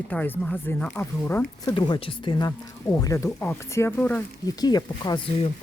Вітаю з магазина Аврора. Це друга частина огляду акції Аврора, які я показую.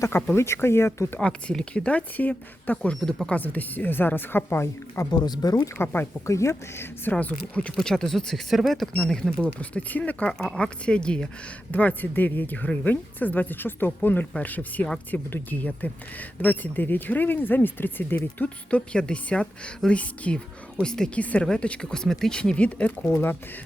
Така поличка є. Тут акції ліквідації. Також буду показувати зараз хапай або розберуть. Хапай поки є. Зразу хочу почати з оцих серветок. На них не було просто цінника, а акція діє 29 гривень. Це з 26 по 01. Всі акції будуть діяти. 29 гривень замість 39. Тут 150 листів. Ось такі серветочки косметичні від Екола.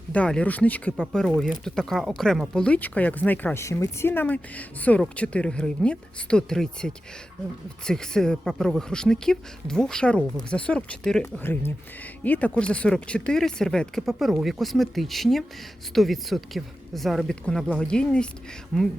Далі рушнички паперові. Тут така окрема поличка, як з найкращими цінами. 44 гривні, 130 е, цих паперових рушників, двохшарових за 44 гривні. І також за 44 серветки паперові, косметичні, 100% заробітку на благодійність.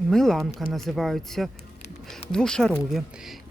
Миланка називаються. Двошарові.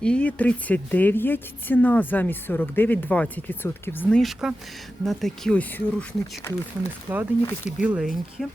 І 39 ціна замість 49, 20% знижка на такі ось рушнички. Ось вони складені, такі біленькі.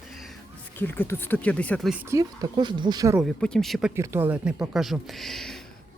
Скільки тут 150 листів, також двошарові. Потім ще папір туалетний покажу.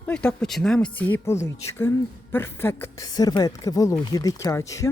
Ну і так починаємо з цієї полички. Перфект серветки вологі дитячі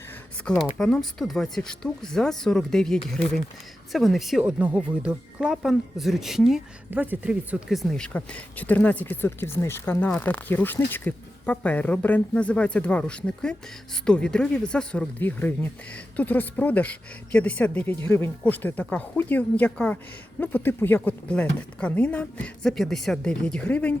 з клапаном 120 штук за 49 гривень. Це вони всі одного виду. Клапан, зручні, 23% знижка. 14% знижка на такі рушнички. Паперо бренд називається два рушники 100 відривів за 42 гривні. Тут розпродаж 59 гривень коштує така худі, м'яка, ну по типу як от плед тканина за 59 гривень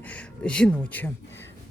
жіноча.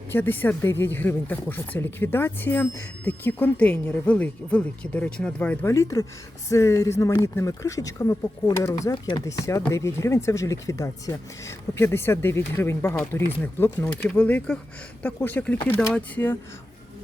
59 гривень також це ліквідація. Такі контейнери великі, великі, до речі, на 2,2 літри з різноманітними кришечками по кольору за 59 гривень. Це вже ліквідація. По 59 гривень багато різних блокнотів великих, також як ліквідація.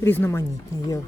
Різноманітні є.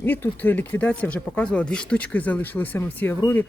І тут ліквідація вже показувала, дві штучки залишилися в цій Аврорі.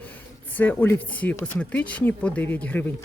Це олівці косметичні по 9 гривень.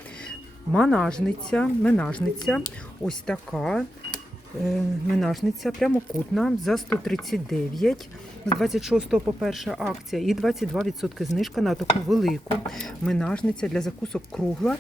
Манажниця, менажниця, ось така менажниця прямокутна за 139. З 26 по перша акція і 22% знижка на таку велику менажниця для закусок кругла.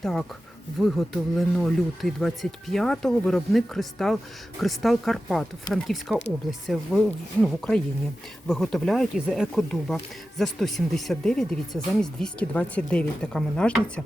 Так, виготовлено лютий 25-го, виробник Кристал, Кристал Карпат, Франківська область, це в, ну, в Україні. Виготовляють із екодуба за 179, дивіться, замість 229 така менажниця.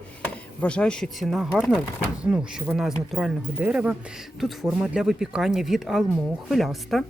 Вважаю, що ціна гарна, ну, що вона з натурального дерева. Тут форма для випікання від Алмо, хвиляста.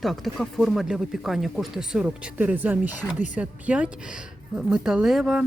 Так, така форма для випікання коштує 44 замість 65. Металева,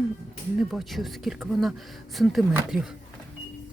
не бачу, скільки вона сантиметрів.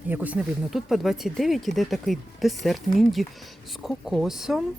Якось не видно. Тут по 29 іде такий десерт мінді з кокосом.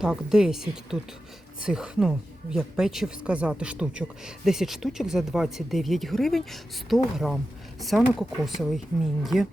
Так, 10 тут цих, ну, як печив сказати, штучок. 10 штучок за 29 гривень 100 грам. Саме кокосовий мінді.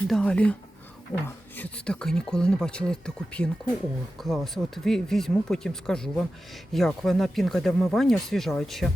Далі. О, що це таке? Ніколи не бачила таку пінку. О, клас. От візьму, потім скажу вам, як вона пінка для вмивання освіжаюча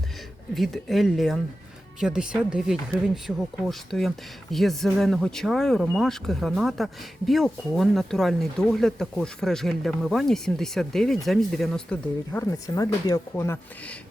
від Елен. 59 гривень всього коштує. Є з зеленого чаю, ромашки, граната, біокон, натуральний догляд, також фреш-гель для вмивання 79 замість 99. Гарна ціна для біокона.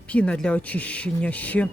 Піна для очищення ще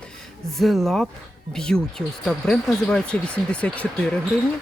Lab Beauty. Ось так бренд називається 84 гривні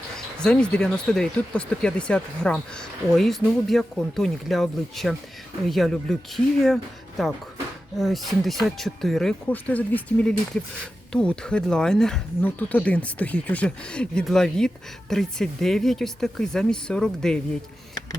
замість 99. Тут по 150 грам. Ой, знову біокон, тонік для обличчя. Е, Я люблю ківі. Так, е, 74 коштує за 200 мл. Тут хедлайнер, ну тут один стоїть уже від Лавіт, 39 ось такий, замість 49.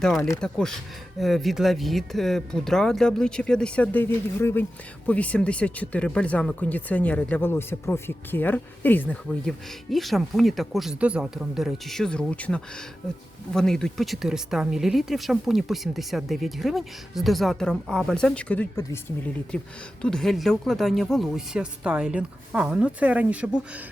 Далі також е, від Лавіт е, пудра для обличчя 59 гривень, по 84 бальзами кондиціонери для волосся Profi Care різних видів. І шампуні також з дозатором, до речі, що зручно. Е, Вони йдуть по 400 мл шампуні, по 79 гривень з дозатором, а бальзамчики йдуть по 200 мл. Тут гель для укладання волосся, стайлінг. А, ну це раніше був.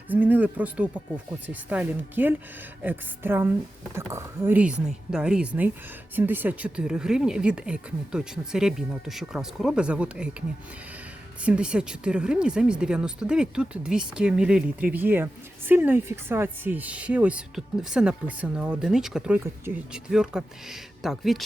Змінили просто упаковку. Цей стайлінг гель екстра так різний. Да, різний. 74 гривні від Екмі. Точно, це рябіна, то що краску робить завод Екмі. 74 гривні замість 99, тут 200 мл. Є сильної фіксації, ще ось тут все написано: одиничка, тройка, четверка. Так, від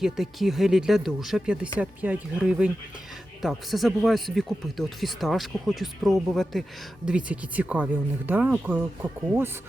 є такі гелі для душа 55 гривень. Так, все забуваю собі купити. От фісташку хочу спробувати. Дивіться, які цікаві у них, да? кокос.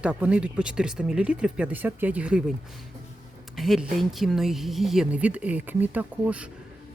Так, вони йдуть по 400 мл 55 гривень. Гель для інтимної гігієни від Екмі також.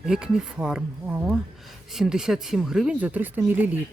Екміфарм. О, 77 гривень за 300 мл.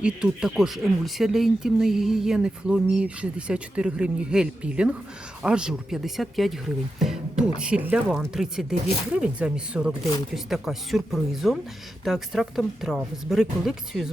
І тут також емульсія для інтимної гігієни, фломі 64 гривні, гель-пілінг, ажур 55 гривень. Тут сіль для ван 39 гривень замість 49, ось така з сюрпризом та екстрактом трав. Збери колекцію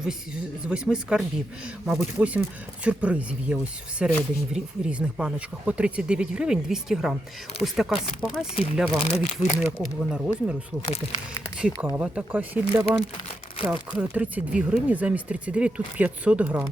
з восьми скарбів. Мабуть, 8 сюрпризів є ось всередині в різних баночках. По 39 гривень 200 грам. Ось така спа сіль для ван, навіть видно, якого вона розміру. Слухайте, цікава така сіль для ван. Так, е, 32 гривні замість 39, тут 500 грам.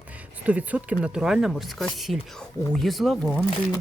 100% натуральна морська сіль. Ой, з лавандою.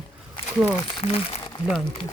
Класно. Гляньте.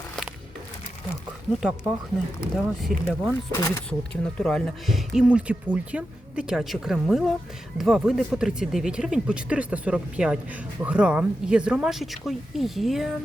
Так, ну так пахне. Да, сіль для ванн 100% натуральна. І мультипульті, дитяче крем-мило, два види по 39 гривень, по 445 грам. Є з ромашечкою і є.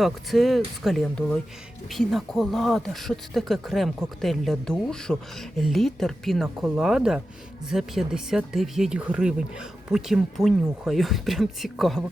Так, це з календулою. Пінаколада. Що це таке крем-коктейль для душу? Літр пінаколада за 59 гривень. Потім понюхаю. Прям цікаво.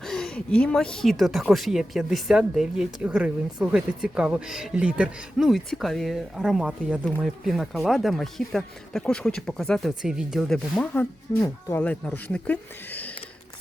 І мохіто також є 59 гривень. Слухайте, цікаво. Літр. Ну і цікаві аромати, я думаю, пінаколада, мохіто. Також хочу показати оцей відділ, де бумага, ну, туалетні рушники.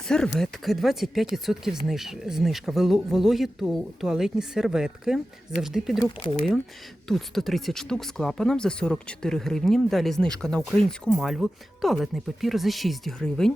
Серветки 25% зниж, знижка. Вологі ту, туалетні серветки завжди під рукою. Тут 130 штук з клапаном за 44 гривні. Далі знижка на українську мальву, туалетний папір за 6 гривень.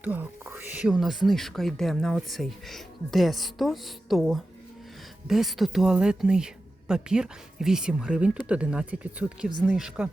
Так, що у нас знижка йде на оцей Десто 100. Десто туалетний папір 8 гривень, тут 11% знижка.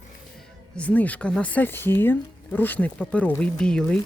Знижка на Софії, рушник паперовий білий,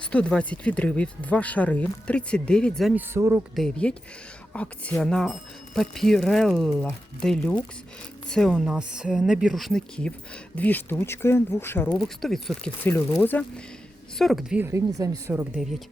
120 відривів, 2 шари, 39 замість 49. Акція на папірелла делюкс. Це у нас е, набір рушників, дві штучки, двохшарових, 100% целюлоза, 42 гривні замість 49.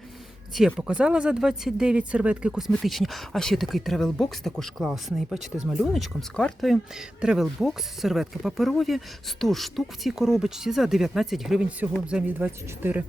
Ці я показала за 29 серветки косметичні. А ще такий тревел-бокс також класний. Бачите, з малюночком, з картою. Тревел-бокс, серветки паперові, 100 штук в цій коробочці за 19 гривень всього замість 24.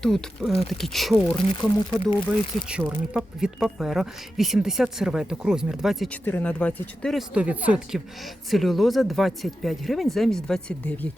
Тут е, такі чорні, кому подобаються, чорні пап- від папера. 80 серветок, розмір 24 на 24, 100% целюлоза, 25 гривень замість 29.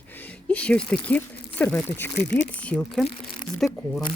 І ще ось такі серветочки від сілки з декором,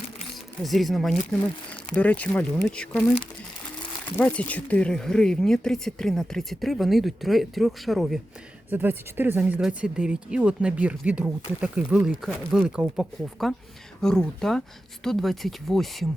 з різноманітними, до речі, малюночками. 24 гривні, 33 на 33, вони йдуть трьохшарові. За 24 замість 29. І от набір від рути, такий велика, велика упаковка. Рута 128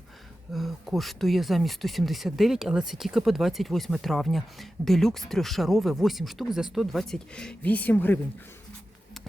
е, коштує замість 179, але це тільки по 28 травня. Делюкс трьохшарове 8 штук за 128 гривень.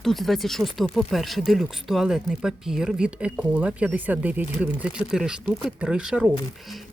Тут з 26 по 1 делюкс туалетний папір від Екола 59 гривень за 4 штуки, 3 шаровий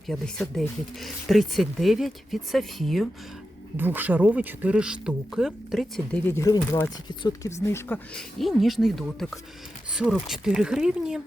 59, 39 від Софію. Двохшаровий 4 штуки, 39 гривень, 20% знижка. І ніжний дотик 44 гривні.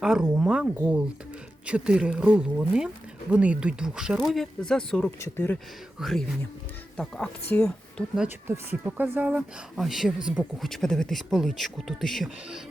Арома Голд 4 рулони. Вони йдуть двохшарові за 44 гривні. Так, акції тут начебто всі показала. А ще збоку хочу подивитись поличку. Тут ще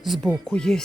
збоку є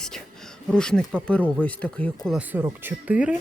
рушник паперовий, ось такий кола 44.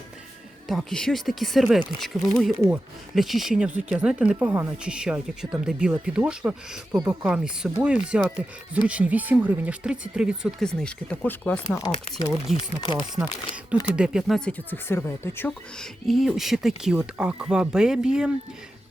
Так, і ще ось такі серветочки вологі. О, для чищення взуття. Знаєте, непогано очищають, якщо там де біла підошва по бокам із собою взяти. Зручні 8 гривень, аж 33% знижки. Також класна акція, от дійсно класна. Тут іде 15 оцих серветочок. І ще такі от аквабебі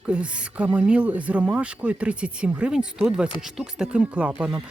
з камоміл з ромашкою 37 гривень, 120 штук з таким клапаном.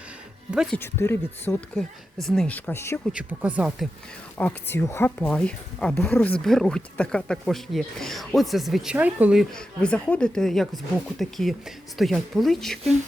24% знижка. Ще хочу показати акцію Хапай або розберуть. Така також є. От зазвичай, коли ви заходите, як збоку такі стоять полички.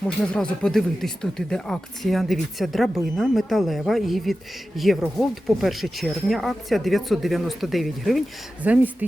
Можна зразу подивитись, тут іде акція. Дивіться, драбина металева і від Євроголд по 1 червня. Акція 999 гривень замість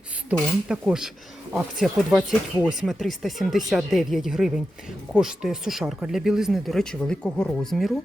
1100. Також акція по 28 379 гривень коштує сушарка для білизни, до речі, великого розміру.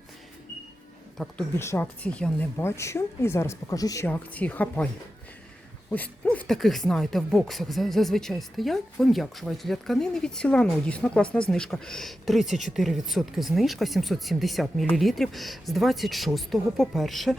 Так, тут більше акцій я не бачу. І зараз покажу ще акції Хапай. Ось ну, в таких, знаєте, в боксах зазвичай стоять, пом'якшувають для тканини від сіла. Ну, дійсно класна знижка. 34% знижка, 770 мл з 26 по 1.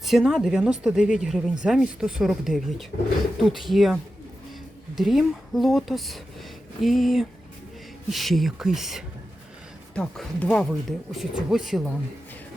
Ціна 99 гривень замість 149. Тут є Dream Lotus і, ще якийсь. Так, два види ось у цього сіла.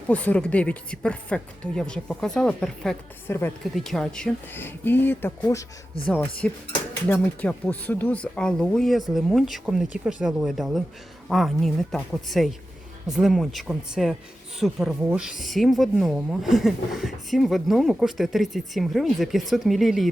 По 49 ці перфекто, я вже показала, перфект серветки дитячі. І також засіб для миття посуду з алоє, з лимончиком, не тільки ж з алоє дали. А, ні, не так, оцей з лимончиком. Це супервош, 7 в одному. 7 в одному коштує 37 гривень за 500 мл.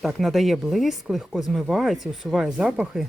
Так, надає блиск, легко змивається, усуває запахи.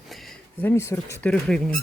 Замість 44 гривні.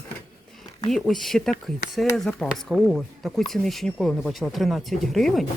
І ось ще такий, це запаска. О, такої ціни ще ніколи не бачила. 13 гривень.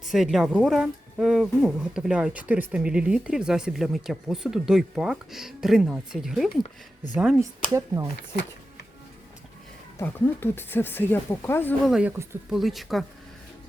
Це для Аврора. е, Ну, виготовляють 400 мл, засіб для миття посуду, дойпак 13 гривень замість 15. Так, ну тут це все я показувала. Якось тут поличка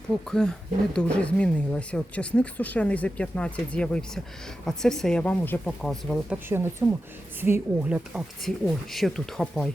поки не дуже змінилася. От часник сушений за 15 з'явився, а це все я вам вже показувала. Так що я на цьому свій огляд акції. О, ще тут хапай.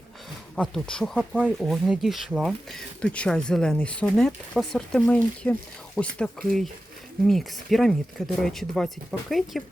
А тут що хапай? О, не дійшла. Тут чай зелений сонет в асортименті. Ось такий мікс пірамідки, до речі, 20 пакетів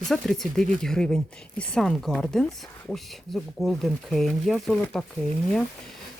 за 39 гривень. І Sun Gardens, ось Golden Kenya, золота Кенія.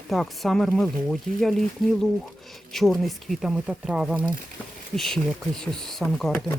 Так, Summer Melodія, літній луг, чорний з квітами та травами. І ще якийсь ось Garden.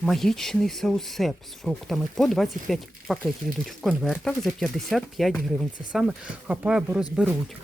Магічний саусеп з фруктами. По 25 пакетів йдуть в конвертах за 55 гривень. Це саме хапає або розберуть.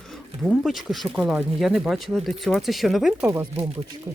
Бомбочки шоколадні. Я не бачила до цього. А це що, новинка у вас бомбочки?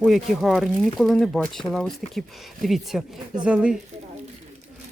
Ой, які гарні, ніколи не бачила. Ось такі, дивіться, зали.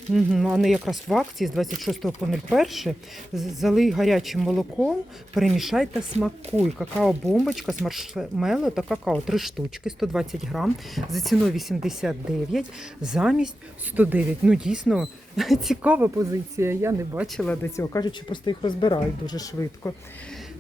Угу, вони якраз в акції з 26 по 01 залий гарячим молоком, перемішай та смакуй. Какао-бомбочка з маршмеллоу та какао. Три штучки, 120 грам, за ціною 89, замість 109. Ну, дійсно, цікава позиція. Я не бачила до цього. Кажуть, що просто їх розбирають дуже швидко.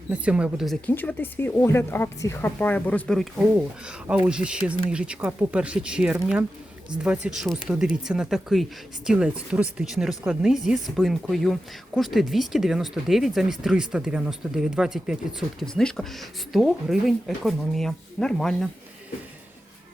На цьому я буду закінчувати свій огляд акцій хапає, бо розберуть. О, а ось ще знижечка по 1 червня. З 26-го, дивіться, на такий стілець туристичний розкладний зі спинкою. Коштує 299 замість 399, 25% знижка, 100 гривень економія. Нормально.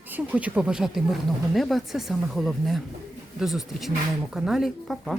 Всім хочу побажати мирного неба, це саме головне. До зустрічі на моєму каналі. Па-па.